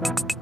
Bye.